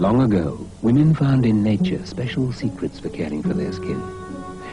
Long ago, women found in nature special secrets for caring for their skin.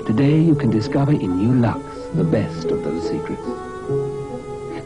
Today, you can discover in new Lux the best of those secrets.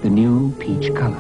The new peach color,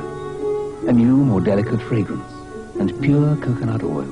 a new, more delicate fragrance, and pure coconut oil.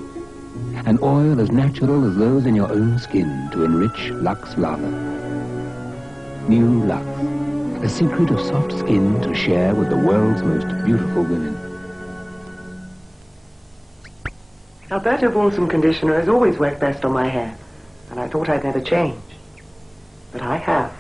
An oil as natural as those in your own skin to enrich Lux Lava. New Lux, a secret of soft skin to share with the world's most beautiful women. Alberto Balsam conditioner has always worked best on my hair, and I thought I'd never change. But I have.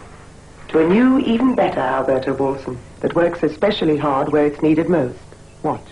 To a new, even better Alberto Balsam that works especially hard where it's needed most. Watch.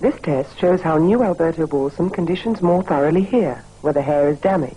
This test shows how new Alberto Balsam conditions more thoroughly here, where the hair is damaged.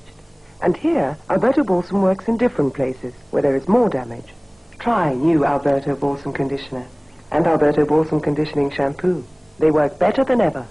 And here, Alberto Balsam works in different places, where there is more damage. Try new Alberto Balsam conditioner and Alberto Balsam conditioning shampoo. They work better than ever.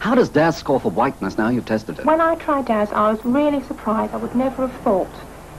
How does Daz score for whiteness now you've tested it? When I tried Daz, I was really surprised. I would never have thought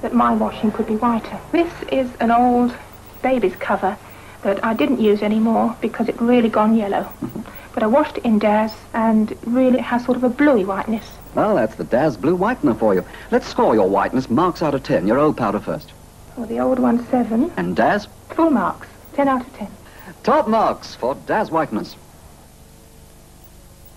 that my washing could be whiter. This is an old baby's cover that I didn't use anymore because it really gone yellow. But I washed it in Daz and really it has sort of a bluey whiteness. Well, that's the Daz Blue Whitener for you. Let's score your whiteness marks out of 10. Your old powder first. Well, the old one's seven. And Daz? Full marks. Ten out of ten. Top marks for Daz Whiteness.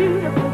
Beautiful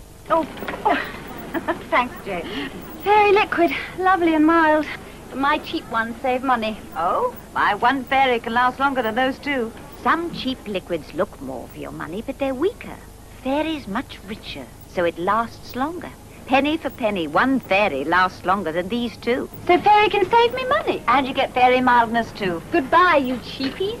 lovely and mild. But my cheap ones save money. Oh, my one fairy can last longer than those two. Some cheap liquids look more for your money, but they're weaker. Fairy's much richer, so it lasts longer. Penny for penny, one fairy lasts longer than these two. So Fairy can save me money. And you get fairy mildness too. Goodbye, you cheapies.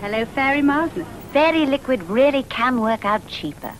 Hello, Fairy mildness. Fairy liquid really can work out cheaper.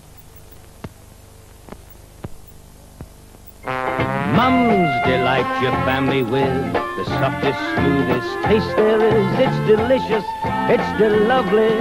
Mums delight your family with the softest, smoothest taste there is. It's delicious, it's de-lovely,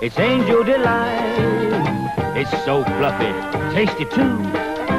it's angel delight. It's so fluffy, tasty too.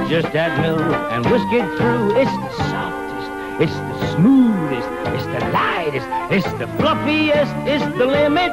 Just add milk and whisk it through. It's the softest, it's the smoothest, it's the lightest, it's the fluffiest, it's the limit.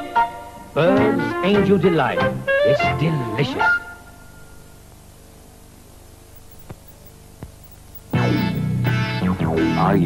Bird's Angel Delight. It's delicious.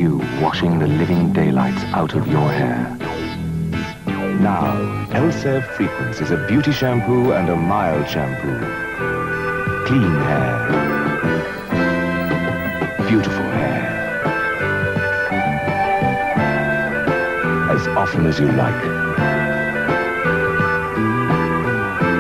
You washing the living daylights out of your hair? Now, Elseve Frequence is a beauty shampoo and a mild shampoo. Clean hair. Beautiful hair. As often as you like.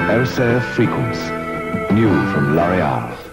Elseve Frequence. New from L'Oreal.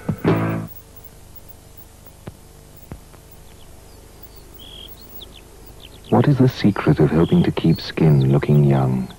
Is the secret of helping to keep skin looking young?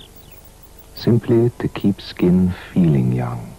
Simply to keep skin feeling young.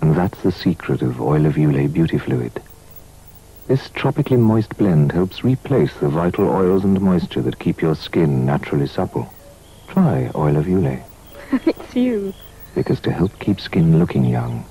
And that's the secret of Oil of Ulay Beauty Fluid. This tropically moist blend helps replace the vital oils and moisture that keep your skin naturally supple. Try Oil of Ulay. it's you. Because to help keep skin looking young,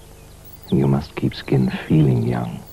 you must keep skin feeling young.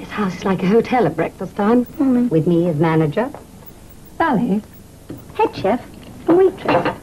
This house is like a hotel at breakfast time. Mm-hmm. With me as manager. Sally, head chef, and waitress.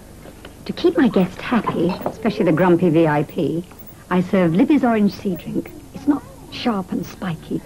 To keep my guests happy, especially the grumpy VIP, I serve Libby's Orange C drink. It's not sharp and spiky.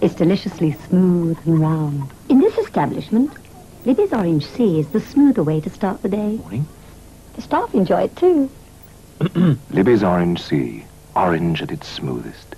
It's deliciously smooth and round. In this establishment, Libby's Orange C is the smoother way to start the day. Morning. The staff enjoy it too. Libby's Orange C. Orange at its smoothest.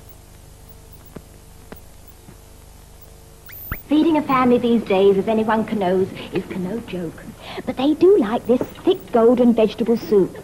Feeding a family these days, as anyone can knows, is no joke. But they do like this thick golden vegetable soup.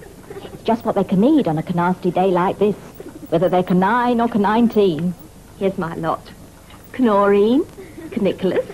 It's just what they can eat on a canasty day like this, whether they're canine or canine Here's my lot. Canorine, Canicholas,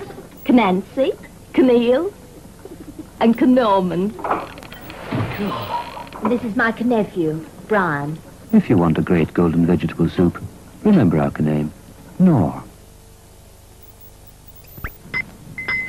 Canancy, Camille. and Norman. This is my nephew, Brian. If you want a great golden vegetable soup, remember our name, Knorr.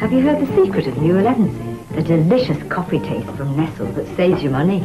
Have you heard the secret of New Elevenses? The delicious coffee taste from Nestle that saves you money.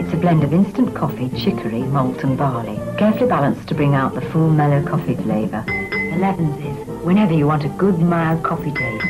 It's a blend of instant coffee, chicory, malt and barley, carefully balanced to bring out the full mellow coffee flavour. Elevenses, whenever you want a good mild coffee taste.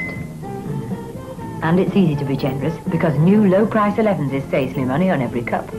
And it's easy to be generous because new low-price Elevenses saves me money on every cup.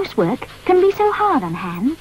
Housework can be so hard on hands.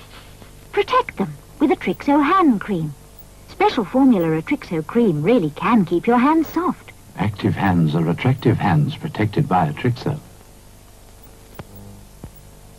Protect them with Atrixo hand cream. Special formula of Atrixo cream really can keep your hands soft. Active hands are attractive hands protected by Atrixo.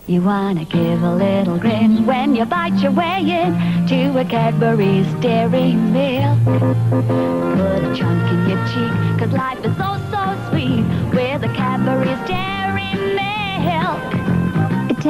You wanna give a little grin when you bite your way in to a Cadbury's Dairy Milk. Put a chunk in your cheek, cause life is so, so sweet with a Cadbury's Dairy Milk.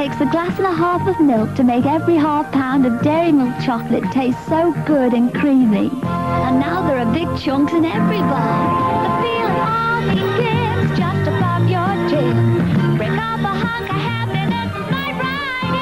Takes a glass and a half of milk to make every half pound of Dairy Milk chocolate taste so good and creamy. And now there are big chunks in every bar. The feeling all begins just above your chin. Break off a hunk of happiness and right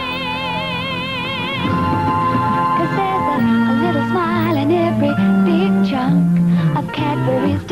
in. Cause there's a, a little smile in every big chunk of Cadbury's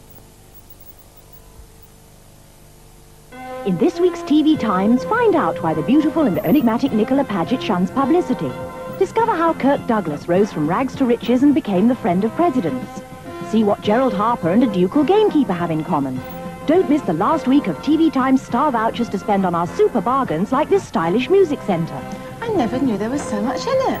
Times, find out why the beautiful and enigmatic Nicola Paget shuns publicity. Discover how Kirk Douglas rose from rags to riches and became the friend of presidents. See what Gerald Harper and a ducal gamekeeper have in common. Don't miss the last week of TV Times star vouchers to spend on our super bargains like this stylish music centre. I never knew there was so much in it.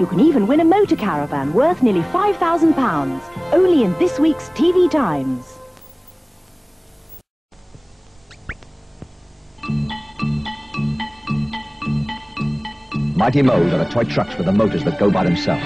You can even win a motor caravan worth nearly £5,000, only in this week's TV Times. Mighty Mo's are the toy trucks with the motors that go by themselves.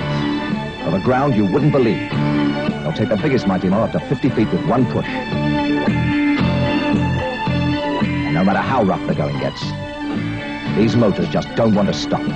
Of a ground you wouldn't believe. They'll take the biggest Mighty Mo up to 50 feet with one push. And no matter how rough the going gets, these motors just don't want to stop. In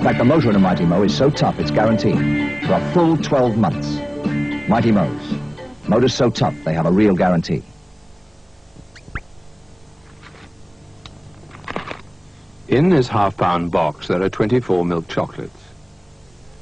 fact, the motor in a Mighty Mo is so tough it's guaranteed for a full 12 months. Mighty Mo's. Motors so tough they have a real guarantee. In this half-pound box, there are 24 milk chocolates.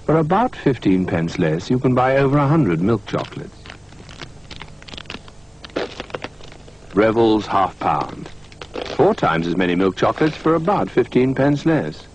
For about 15 pence less, you can buy over 100 milk chocolates. Revels half-pound. Four times as many milk chocolates for about 15 pence less.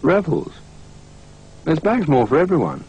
Revels. There's bags more for everyone.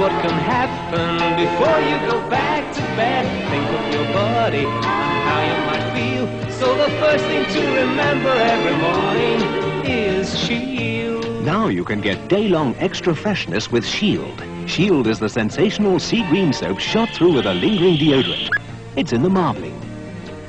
What can happen before you go back to bed. Think of your body and how you might feel. So the first thing to remember every morning is Shield. Now you can get day-long extra freshness with Shield. Shield is the sensational sea green soap shot through with a lingering deodorant. It's in the marbling.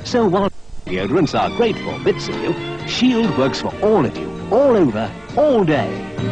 So while deodorants are great for bits of you, Shield works for all of you, all over, all day.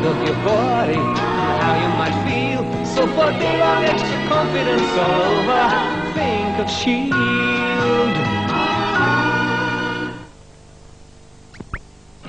Think of your body how you might feel. So for day-long extra confidence all over, think of Shield.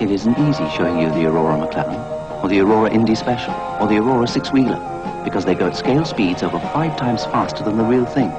It isn't easy showing you the Aurora McLaren, or the Aurora Indy Special, or the Aurora Six-Wheeler, because they go at scale speeds over five times faster than the real thing.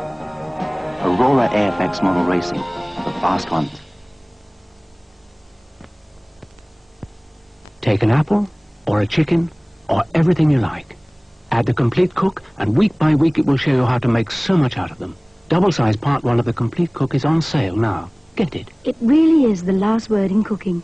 Aurora AFX Model Racing, the fast ones. Take an apple, or a chicken, or everything you like. Add the complete cook, and week by week it will show you how to make so much out of them. Double-size part one of the complete cook is on sale now. Get it. It really is the last word in cooking.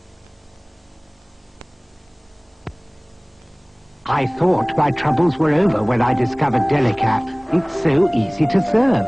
I thought my troubles were over when I discovered Delikat. It's so easy to serve.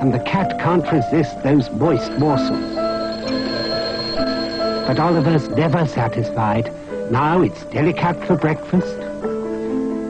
And the cat can't resist those moist morsels. But Oliver's never satisfied. Now it's Delikat for breakfast,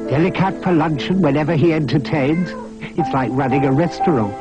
Delikat for luncheon whenever he entertains. It's like running a restaurant.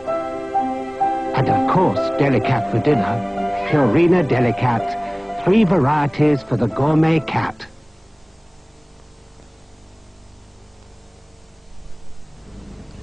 And of course, Delikat for dinner. Purina Delikat. Three varieties for the gourmet cat.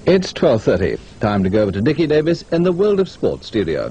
It's 12.30. Time to go over to Dickie Davies in the World of Sport studio.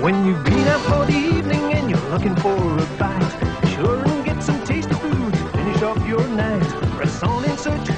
When you've been out for the evening and you're looking for a bite,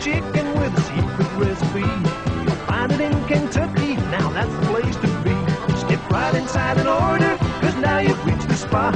chicken with a secret recipe. You'll find it in Kentucky, now that's the place to be. Step right inside and order, cause now you've reached the spot.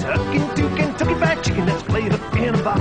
Tuck into Kentucky Fried Chicken that's played up in a box.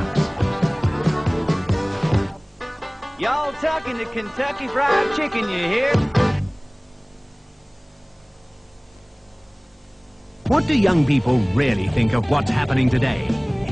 Y'all talking to Kentucky Fried Chicken, you hear? What do young people really think of what's happening today?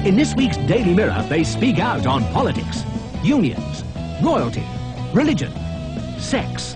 In this week's Daily Mirror, they speak out on politics, unions, royalty, religion, sex.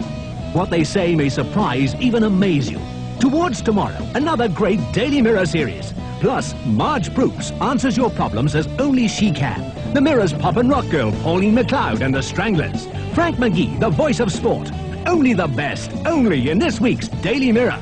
What they say may surprise, even amaze you. Towards tomorrow, another great Daily Mirror series. Plus, Marje Proops answers your problems as only she can. The Mirror's pop and rock girl, Pauline McLeod and the Stranglers. Frank McGee, the voice of sport. Only the best, only in this week's Daily Mirror.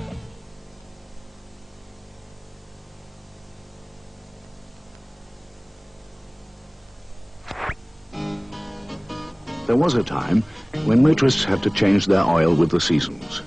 There was a time when motorists had to change their oil with the seasons.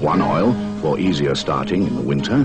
One oil for easier starting in the winter,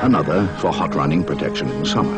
another for hot running protection in the summer.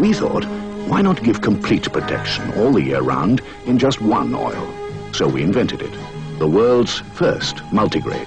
We thought, why not give complete protection all the year round in just one oil? So we invented it, the world's first multigrade.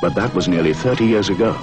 But that was nearly 30 years ago.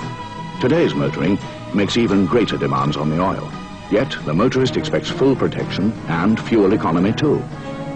Today's motoring makes even greater demands on the oil. Yet the motorist expects full protection and fuel economy too.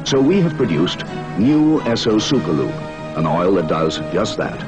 So we have produced new Esso Superlube, an oil that does just that.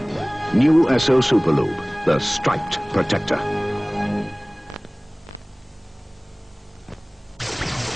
New Esso Superlube, the striped protector.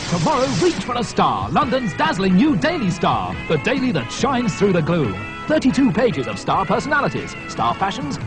Tomorrow, reach for a star. London's dazzling new Daily Star. The daily that shines through the gloom. 32 pages of star personalities, star fashions,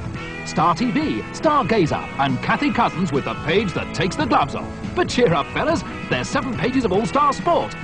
Star TV, Stargazer, and Kathy Cousins with the page that takes the gloves off. But cheer up, fellas. There's seven pages of all-star sport.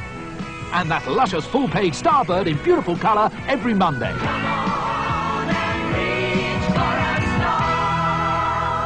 And that luscious full-page Starbird in beautiful colour every Monday.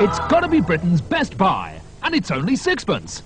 It's got to be Britain's best buy. And it's only sixpence.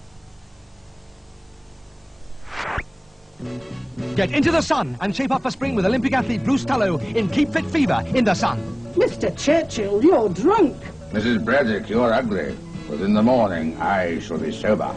Get into the sun and shape up for spring with Olympic athlete Bruce Tulloh in Keep Fit Fever in the sun. Mr. Churchill, you're drunk. Mrs. Braddock, you're ugly. But in the morning, I shall be sober.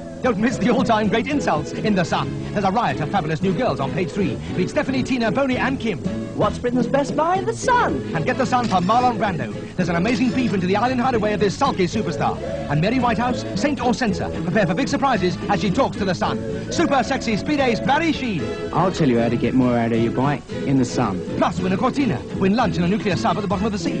Don't miss the all-time great insults in the sun. There's a riot of fabulous new girls on page three. Meet Stephanie, Tina, Boney, and Kim. What's Britain's best buy? The sun. And get the sun for Marlon Brando. There's an amazing peep into the island hideaway of this sulky superstar. And Mary Whitehouse, saint or censor, prepare for big surprises as she talks to the sun. Super sexy speed ace Barry Sheene. I'll tell you how to get more out of your bike in the sun. Plus, win a Cortina, win lunch in a nuclear sub at the bottom of the sea,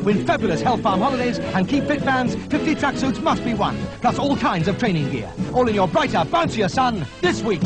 win fabulous Health Farm holidays, and keep fit fans, 50 tracksuits must be won, plus all kinds of training gear. All in your brighter, bouncier sun this week.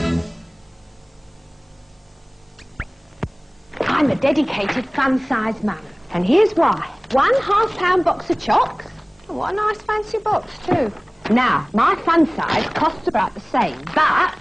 I'm a dedicated fun-sized mum. And here's why. One half-pound box of chocks. Oh, what a nice fancy box, too. Now, my fun size costs about the same, but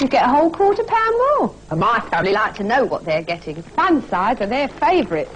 you get a whole quarter pound more. And my family like to know what they're getting. Fun size are their favourites.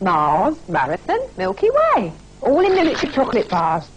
Mars, Marathon, Milky Way. All in miniature chocolate bars.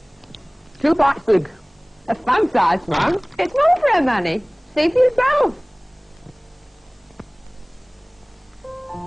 Two bites big. A fun size, mum. It's more for her money. See for yourself.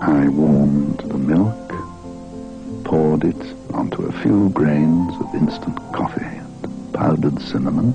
I warmed the milk, poured it onto a few grains of instant coffee and powdered cinnamon,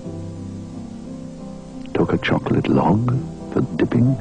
took a chocolate log for dipping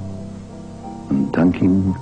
and dunking,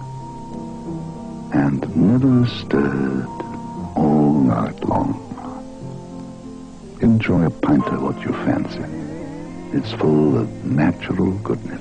and never stirred all night long. Enjoy a pint of what you fancy. It's full of natural goodness.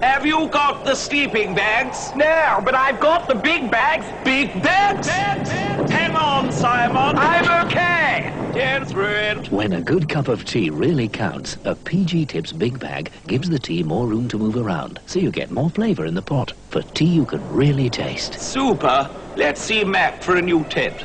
Have you got the sleeping bags? No, but I've got the big bags. Big bags? Hang on, Simon. I'm okay. Ten thread. When a good cup of tea really counts, a PG Tips Big Bag gives the tea more room to move around, so you get more flavour in the pot for tea you can really taste. Super. Let's see Mac for a new tent.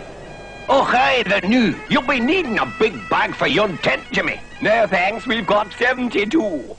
Oh, hi, the new. You'll be needing a big bag for your tent, Jimmy. No, thanks. We've got 72.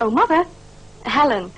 Oh, Mother. Helen.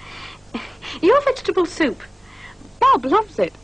Your vegetable soup. Bob loves it.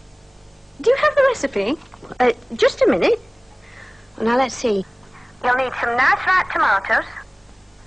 Do you have the recipe? Uh, just a minute. Well, now, let's see. You'll need some nice ripe tomatoes,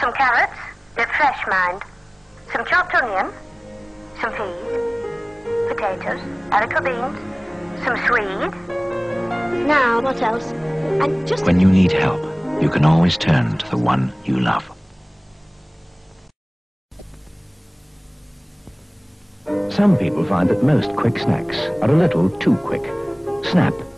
some carrots, they're fresh, mind, some chopped onion, some peas, potatoes, haricot beans, some swede. Now, what else? And just When you need help, you can always turn to the one you love. Some people find that most quick snacks are a little too quick. Snap.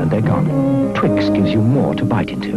And they're gone. Twix gives you more to bite into.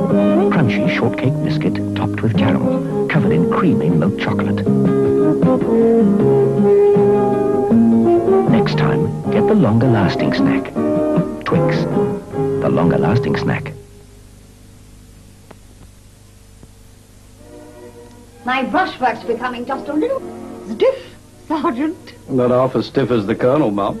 Becoming just a little stiff, Sergeant. Not half as stiff as the Colonel, Mum.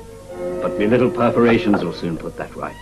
But me little perforations will soon put that right.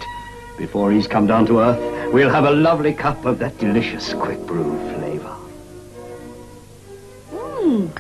Before he's come down to earth, we'll have a lovely cup of that delicious quick brew flavour. Mmm,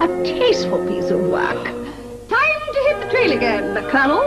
a tasteful piece of work. Time to hit the trail again, the Colonel.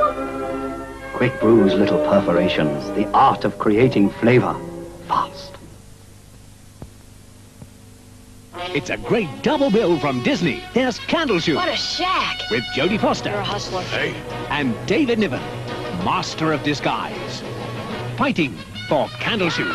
Quick Brew's little perforations, the art of creating flavour. It's a great double bill from Disney. There's Candleshoe. What a shack. With Jodie Foster. You're a hustler. Hey. And David Niven, master of disguise. Fighting for Candleshoe.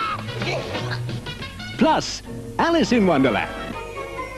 Plus, Alice in Wonderland.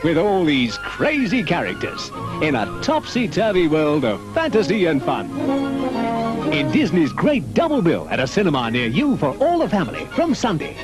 With all these crazy characters in a topsy-turvy world of fantasy and fun. In Disney's great double bill at a cinema near you for all the family from Sunday.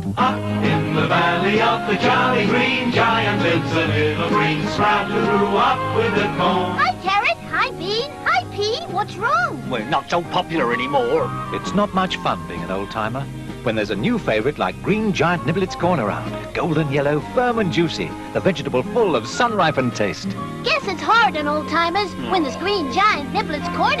Up in the valley of the Jolly Green Giant lives a little green sprout who grew up with a comb. Hi, Carrot. Hi, Bean. Hi, Pea. What's wrong? We're not so popular anymore. It's not much fun being an old-timer when there's a new favourite like Green Giant Niblets Corn around. Golden yellow, firm and juicy. The vegetable full of sun-ripened taste. Guess it's hard on old timers hmm. when there's green giant niblets corn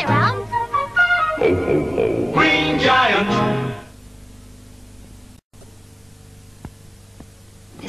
around. Green Giant.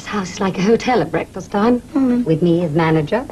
House is like a hotel at breakfast time, mm. with me as manager,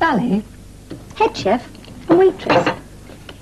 valet, head chef, and waitress.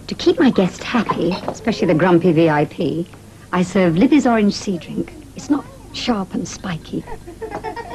To keep my guests happy, especially the grumpy VIP, I serve Libby's Orange C drink. It's not sharp and spiky.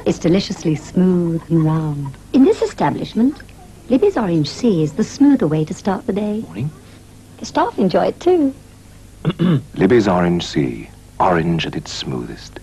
It's deliciously smooth and round. In this establishment, Libby's Orange C is the smoother way to start the day. Morning. The staff enjoy it too. Libby's Orange C. Orange at its smoothest.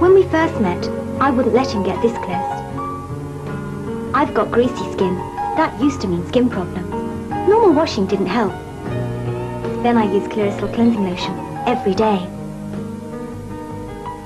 When we first met, I wouldn't let him get this close. I've got greasy skin. That used to mean skin problems. Normal washing didn't help. Then I use Clearasil cleansing lotion every day.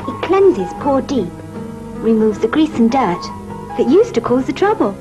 It cleanses pore deep, removes the grease and dirt that used to cause the trouble.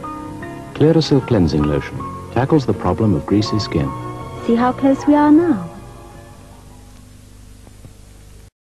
Clearasil Cleansing Lotion tackles the problem of greasy skin. See how close we are now?